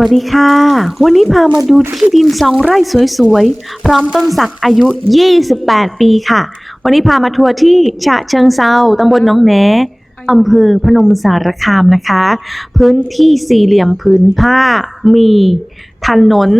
วัสดีค่ะ วันนี้พามาดูที่ดินสองไร่สวยๆ พร้อมต้นสักอายุ 28 ปีค่ะ วันนี้พามาทัวร์ที่ฉะเชิงเซาตำบลหนองแหนอำเภอพนมสารคามนะคะ พื้นที่สี่เหลี่ยมผืนผ้ามีถนน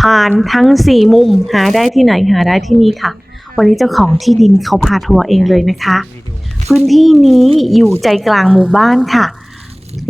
ผ่านทั้งสี่มุม หาได้ที่ไหนหาได้ที่นี่ค่ะ วันนี้เจ้าของที่ดินเขาพาทัวร์เองเลยนะคะ พื้นที่นี้อยู่ใจกลางหมู่บ้านค่ะ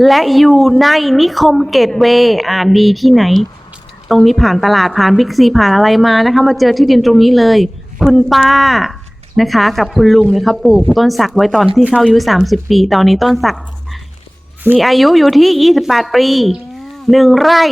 และอยู่ในนิคมเกตเวย์อ่าดีที่ไหน ตรงนี้ผ่านตลาดผ่านบิ๊กซีผ่านอะไรมานะคะ มาเจอที่ดินตรงนี้เลย คุณป้านะคะ กับคุณลุงเนี่ยเขาปลูกต้นสักไว้ตอนที่เข้าอายุ 30 ปี ตอนนี้ต้นสัก มีอายุอยู่ที่ 28 ปีหนึ่งไร่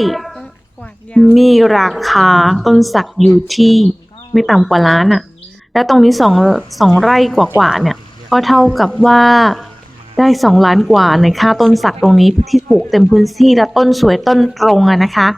มีราคาต้นสักอยู่ที่ไม่ต่ำกว่าล้านอะแล้วตรงนี้สองสองไร่กว่าๆเนี่ย ก็เท่ากับว่า ได้สองล้านกว่าในค่าต้นสักตรงนี้ที่ปลูกเต็มพื้นที่และต้นสวยต้นตรงอะนะคะ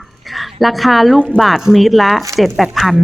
ราคาลูกบาทเมตรละเจ็ดแปดพัน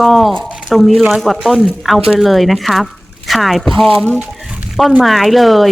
ก็ตรงนี้ร้อยกว่าต้นเอาไปเลยนะคะขายพร้อมต้นไม้เลย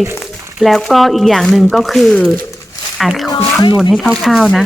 แล้วก็อีกอย่างหนึ่งก็คืออาจคำนวณให้คร่าวๆนะ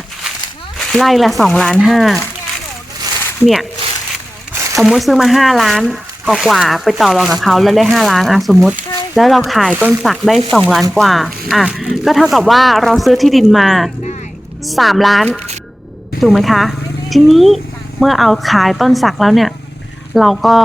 ไล่ละสองล้านห้าเนี่ย สมมติซื้อมาห้าล้าน กว่ากว่าๆไปต่อรองกับเขาแล้วได้ห้าล้านอะสมมติ แล้วเราขายต้นสักได้สองล้านกว่า อะ ก็เท่ากับว่าเราซื้อที่ดินมาสามล้าน ถูกไหมคะ ทีนี้เมื่อเอาขายต้นสักแล้วเนี่ย เราก็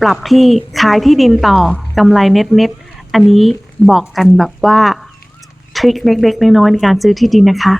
ปรับที่ขายที่ดินต่อกำไรเน็ตเน็ตๆอันนี้บอกกันแบบว่าทริคเล็กๆน้อยๆในการซื้อที่ดินนะคะ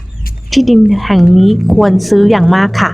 ที่ดินแห่งนี้ควรซื้ออย่างมากค่ะ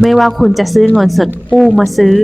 ไม่ว่าคุณจะซื้อเงินสดกู้มาซื้อ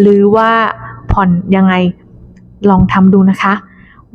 หรือว่าผ่อนยังไงลองทำดูนะคะ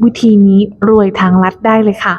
วิธีนี้รวยทางลัดได้เลยค่ะ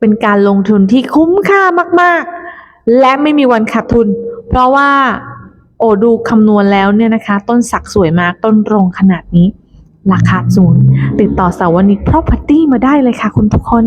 เป็นการลงทุนที่คุ้มค่ามากๆ และไม่มีวันขาดทุน เพราะว่าโอดูคำนวณแล้วเนี่ยนะคะ ต้นสักสวยมากต้นรงขนาดนี้ ราคาสูงติดต่อสาวนิก property มาได้เลยค่ะคุณทุกคน